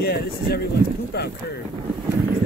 Yeah, this is everyone's poop out curve.